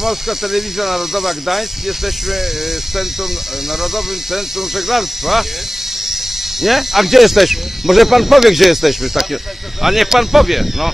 Pomorska Telewizja Narodowa Gdańsk. Jesteśmy y, w centrum, y, Narodowym Centrum Żeglarstwa. Nie? A gdzie jesteśmy? Może pan powie, gdzie jesteśmy? Takie... A niech pan powie. No.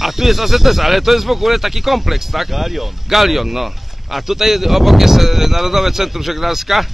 A tu jest AZS, ale to jest w ogóle taki kompleks, tak? Galion. Galion, no. A tutaj obok jest e, Narodowe Centrum Żeglarska.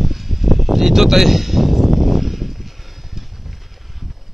I tutaj...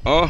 O,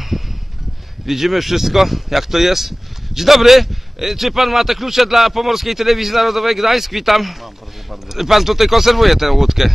widzimy wszystko, jak to jest. Dzień dobry. E, Czy pan ma te klucze dla Pomorskiej Telewizji Narodowej Gdańsk? Witam. Mam, proszę bardzo. Pan tutaj konserwuje tę łódkę.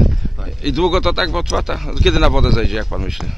I długo to tak potrwa? ta- Kiedy na wodę zejdzie, jak pan myśli?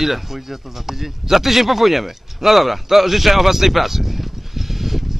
Ile? Pójdzie to za tydzień? Za tydzień popłyniemy. No dobra, to życzę owocnej pracy.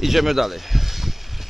Idziemy dalej.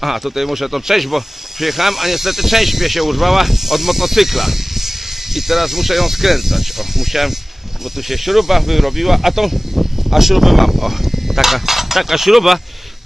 Aha, tutaj muszę tą część, bo przyjechałem, a niestety część mnie się urwała od motocykla. I teraz muszę ją skręcać. O, musiałem, bo tu się śruba wyrobiła, a tą, a śrubę mam. O, taka, taka śruba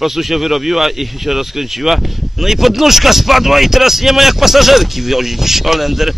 prostu się wyrobiła i się rozkręciła. No i podnóżka spadła i teraz nie ma jak pasażerki wiozić. Holender.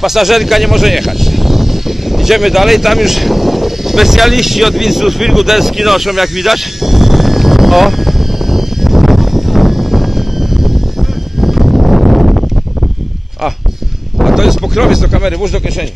Pasażerka nie może jechać. Idziemy dalej, tam już specjaliści od Windsurfingu deski noszą, jak widać. O! A, a to jest pokrowiec do kamery, włóż do kieszeni.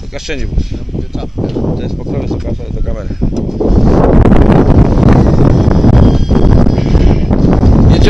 Do kieszeni włóż. To jest pokrowiec do, kamery.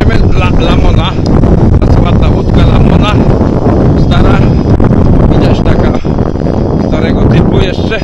Jedziemy La, Lamona. Bardzo ładna łódka Lamona. Stara. Widać taka starego typu jeszcze.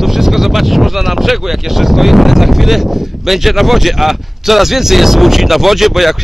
Tu wszystko zobaczyć można na brzegu, jak jeszcze stoi, ale za chwilę będzie na wodzie, a coraz więcej jest łódzi na wodzie, bo jak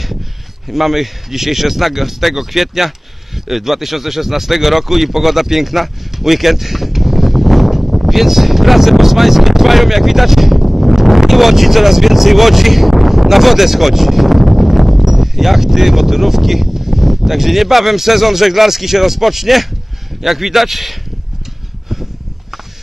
mamy dzisiaj 16 kwietnia y, 2016 roku i pogoda piękna, weekend, więc prace bosmańskie trwają, jak widać, i łodzi, coraz więcej łodzi na wodę schodzi. Jachty, motorówki, także niebawem sezon żeglarski się rozpocznie, jak widać.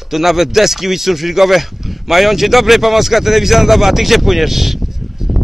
Tu nawet deski windsurfingowe mają. Dzień dobry, Pomorska Telewizja Narodowa. A ty gdzie płyniesz?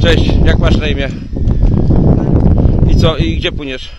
Cześć, jak masz na imię? I co, i gdzie płyniesz?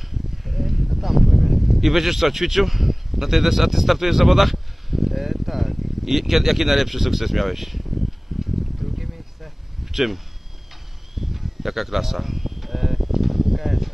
Tam płynę. I będziesz co, ćwiczył? Na tej desce, a ty startujesz w zawodach? E, tak. I jaki najlepszy sukces miałeś? Drugie miejsce. W czym? Jaka klasa? E, KS.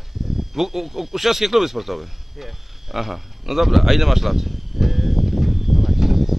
W, u, u, uczniowskie kluby sportowe. Jest. Aha, no dobra, a ile masz lat? E.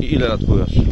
I ile lat pływasz? E,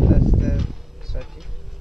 desce trzeci.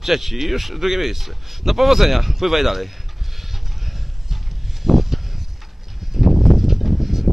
Trzeci i już drugie miejsce. No powodzenia, pływaj dalej.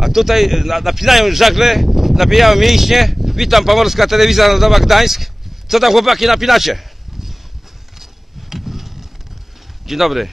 A tutaj y, na- napinają już żagle, napijają mięśnie. Witam, Pomorska Telewizja Narodowa Gdańsk. Co tam chłopaki napinacie? Dzień dobry.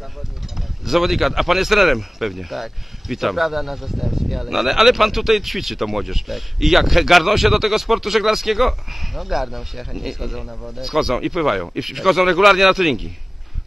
Zawodnika. Zawodnika, a pan jest trenerem pewnie. Tak. Witam. Co prawda na zastępstwie, ale... No ale, ale pan tutaj ćwiczy tą młodzież. Tak. I jak garną się do tego sportu żeglarskiego? No garną się, Nie- chętnie schodzą na wodę. Schodzą i pływają. I przychodzą regularnie na treningi.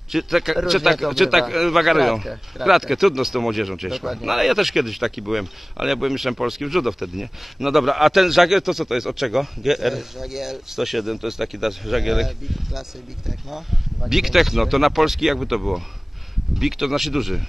Czy tak, czy tak, to czy bywa. tak e, wagarują? Kratkę, kratkę. Trudno z tą młodzieżą ciężko. Dokładnie. No ale ja też kiedyś taki byłem, ale ja byłem mistrzem polskim w judo wtedy, nie? No dobra, a ten żagiel to co to jest? Od czego? To GR jest żagiel. 107 to jest taki da- żagielek. E, big klasy Big Techno. Big Techno, to na polski jakby to było? Big to znaczy duży.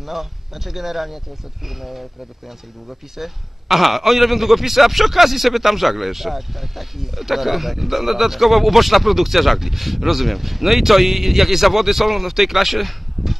No, znaczy generalnie to jest od firmy produkującej długopisy. Aha, oni robią długopisy, a przy okazji sobie tam żagle jeszcze. Tak, tak, taki Taka dorobek. do, dodatkowa uboczna produkcja żagli. Rozumiem. No i co, i jakieś zawody są w tej klasie?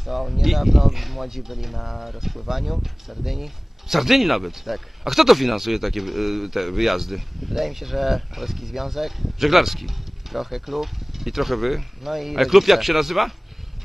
To niedawno młodzi byli na rozpływaniu w Sardynii. W Sardynii nawet. Tak. A kto to finansuje takie y, te wyjazdy? Wydaje mi się, że Polski Związek, Żeglarski. trochę klub, I trochę wy. no i A klub jak się nazywa?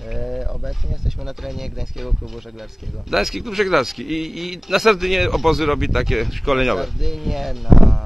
E, obecnie jesteśmy na terenie Gdańskiego Klubu Żeglarskiego. Gdański Klub Żeglarski. I, I na Sardynie obozy robi takie szkoleniowe. Sardynie, na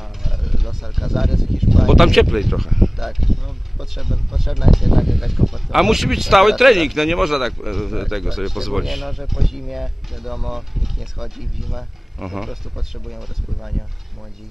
Los Alcazares w Hiszpanii. Bo tam cieplej trochę. Tak, no, potrzebna, potrzebna jest jednak jakaś komfortowa A musi być stały trening, no nie można tak e, Tak, tego tak, sobie pozwolić. no, że po zimie, wiadomo, nikt nie schodzi w zimę. Aha. Po prostu potrzebują rozpływania młodzi.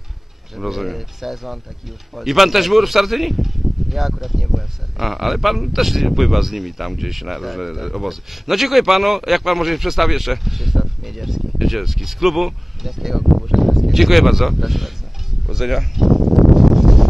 Żeby Rozumiem. sezon taki już polski. I pan też był w Sardynii? Ja akurat nie byłem w Sardynii. A, ale pan też pływa z nimi tam gdzieś na różne tak, obozy. No dziękuję panu. Jak pan może się przedstawi jeszcze? Krzysztof Miedzierski, Jedzielski z klubu. Gdańskiego Klubu Żeglarskiego. Dziękuję bardzo. Proszę bardzo. Powodzenia.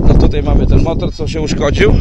No tutaj mamy ten motor, co się uszkodził.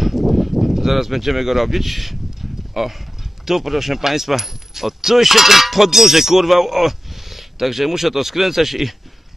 Zaraz będziemy go robić. O, tu proszę Państwa, o tu się ten podnóżek urwał. O, także muszę to skręcać i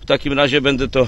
w takim razie będę to,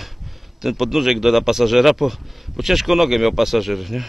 ten podnóżek doda pasażera, bo, bo ciężką nogę miał pasażer, nie?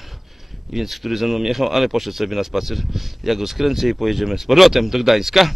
więc który ze mną jechał, ale poszedł sobie na spacer. Ja go skręcę i pojedziemy z powrotem do Gdańska.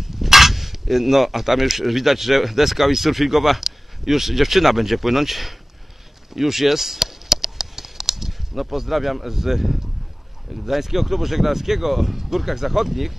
Y, No, a tam już widać, że deska i surfingowa już dziewczyna będzie płynąć. Już jest. No pozdrawiam z Gdańskiego Klubu Żeglarskiego w Górkach Zachodnich.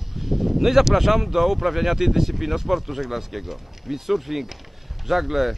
No i zapraszam do uprawiania tej dyscypliny sportu żeglarskiego. Windsurfing, żagle,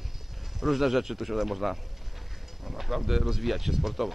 różne rzeczy tu się można naprawdę rozwijać się sportowo.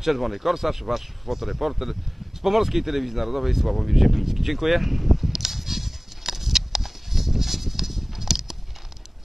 Czerwony Korsarz, wasz fotoreporter z Pomorskiej Telewizji Narodowej Sławomir Ziepliński. Dziękuję.